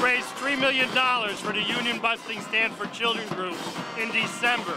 raised $3 million for the union busting Stanford for Children group in December.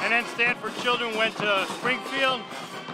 And then Stand for Children went to Springfield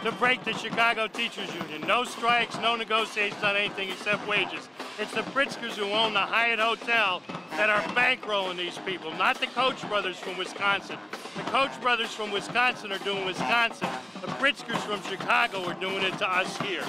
to break the Chicago Teachers Union. No strikes, no negotiations on anything except wages. It's the Pritzkers who own the Hyatt Hotel that are bankrolling these people, not the Koch brothers from Wisconsin. The Koch brothers from Wisconsin are doing Wisconsin. The Pritzkers from Chicago are doing it to us here.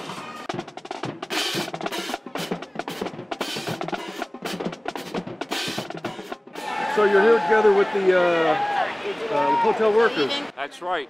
So you're here together with the uh, uh, hotel workers. That's right.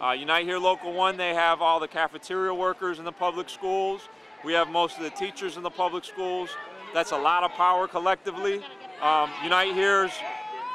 Uh, Unite Here Local 1, they have all the cafeteria workers in the public schools. We have most of the teachers in the public schools. That's a lot of power collectively. Um, Unite Here's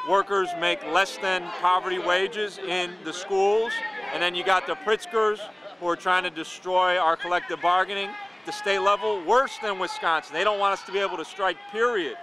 workers make less than poverty wages in the schools. And then you got the Pritzkers who are trying to destroy our collective bargaining the state level, worse than Wisconsin. They don't want us to be able to strike, period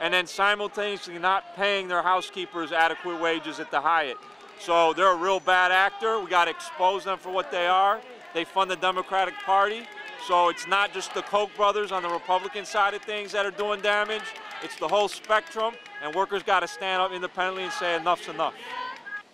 and then simultaneously not paying their housekeepers adequate wages at the Hyatt. So they're a real bad actor. We got to expose them for what they are. They fund the Democratic Party. So it's not just the Koch brothers on the Republican side of things that are doing damage. It's the whole spectrum, and workers got to stand up independently and say enough's enough.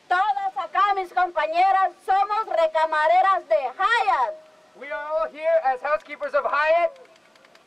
Todas acá mis compañeras somos recamareras de Hyatt. We are all here as housekeepers of Hyatt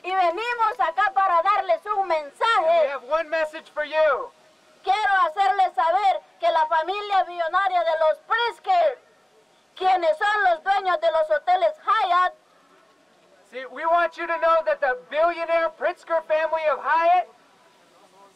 y venimos acá para darles un mensaje. We have one message for you. Quiero hacerles saber que la familia billonaria de los Pritzker, quienes son los dueños de los hoteles Hyatt, See, we want you to know that the billionaire Pritzker family of Hyatt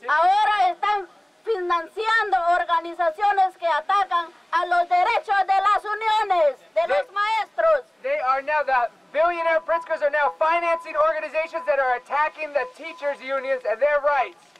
ahora están financiando organizaciones que atacan a los derechos de las uniones, de they, los maestros. They are now, the billionaire Pritzkers are now financing organizations that are attacking the teachers' unions and their rights.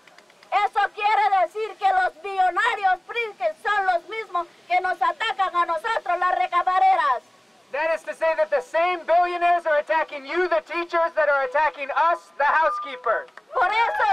Eso quiere decir que los billonarios Pritzker son los mismos que nos atacan a nosotros, las recamareras. That is to say that the same billionaires are attacking you, the teachers, that are attacking us, the housekeepers. Por eso,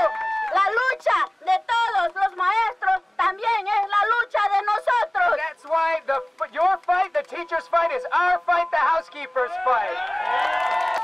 la lucha de todos los maestros también es la lucha de nosotros. That's why the, your fight, the teachers' fight, is our fight, the housekeepers' fight.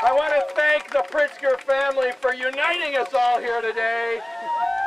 I want to thank the Pritzker family for uniting us all here today.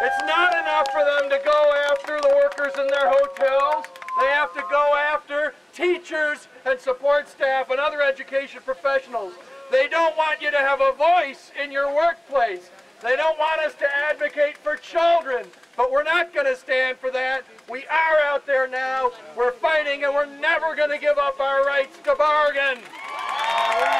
It's not enough for them to go after the workers in their hotels. They have to go after teachers and support staff and other education professionals. They don't want you to have a voice in your workplace. They don't want us to advocate for children, but we're not going to stand for that. We are out there now. We're fighting, and we're never going to give up our rights to bargain.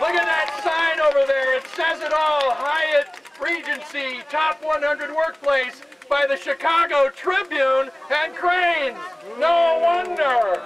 Look at that sign over there. It says it all. Hyatt Regency, top 100 workplace by the Chicago Tribune and Crain's. No wonder.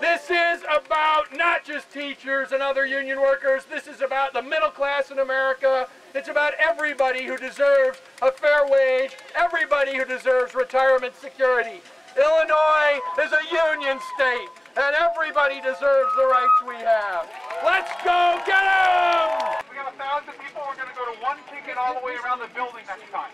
This is about not just teachers and other union workers. This is about the middle class in America. It's about everybody who deserves a fair wage, everybody who deserves retirement security. Illinois is a union state, and everybody deserves the rights we have. Let's go get them! We got a thousand people. We're going to go to one ticket all the way around the building next time.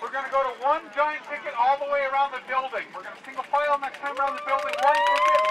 We're going to go to one giant ticket all the way around the building. We're going to single file next time around the building, one ticket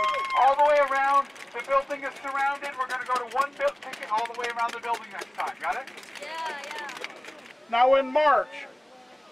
all the way around. The building is surrounded. We're going to go to one ticket all the way around the building next time. Got it? Yeah, yeah. Now in March,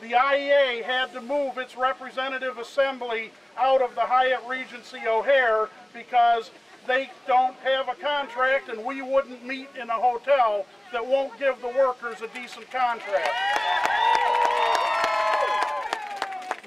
the IEA had to move its representative assembly out of the Hyatt Regency O'Hare because they don't have a contract and we wouldn't meet in a hotel that won't give the workers a decent contract.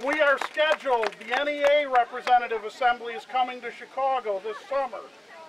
We are scheduled, the NEA representative assembly is coming to Chicago this summer.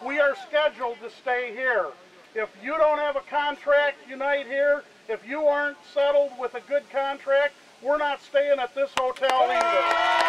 We are scheduled to stay here. If you don't have a contract, Unite here. If you aren't settled with a good contract, we're not staying at this hotel either.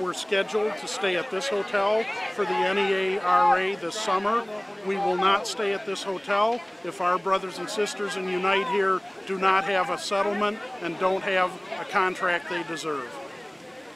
We're scheduled to stay at this hotel for the NEARA this summer. We will not stay at this hotel if our brothers and sisters in Unite here do not have a settlement and don't have a contract they deserve.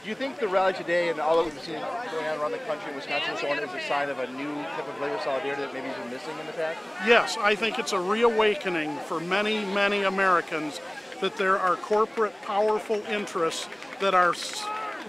Do you think the rally today and all that we've seen going on around the country, in Wisconsin and so on, is a sign of a new type of labor solidarity that maybe has been missing in the past? Yes, I think it's a reawakening for many, many Americans that there are corporate powerful interests that are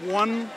one,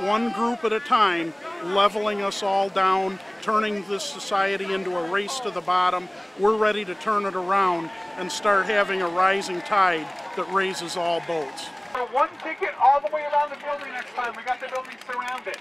one group at a time leveling us all down turning this society into a race to the bottom. We're ready to turn it around and start having a rising tide that raises all boats. One ticket all the way around the building next time. We got the building surrounded.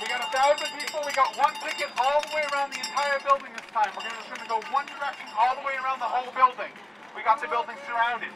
We got a thousand people. We got one ticket all the way around the entire building this time. We're just going to go one direction all the way around the whole building. We got the building surrounded.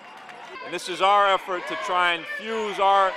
And this is our effort to try and fuse our,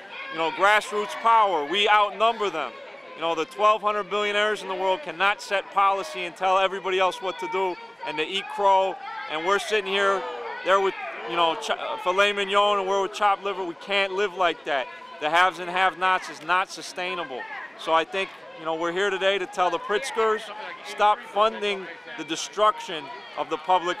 you know, grassroots power. We outnumber them. You know, the 1,200 billionaires in the world cannot set policy and tell everybody else what to do and to eat crow. And we're sitting here, there with, you know, uh, filet mignon and we're with chopped liver. We can't live like that. The haves and have-nots is not sustainable. So I think, you know, we're here today to tell the Pritzkers, stop funding the destruction of the public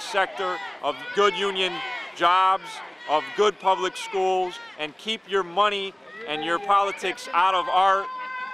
sector, of good union jobs, of good public schools, and keep your money and your politics out of our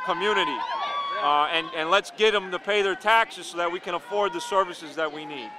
community. Uh, and, and let's get them to pay their taxes so that we can afford the services that we need.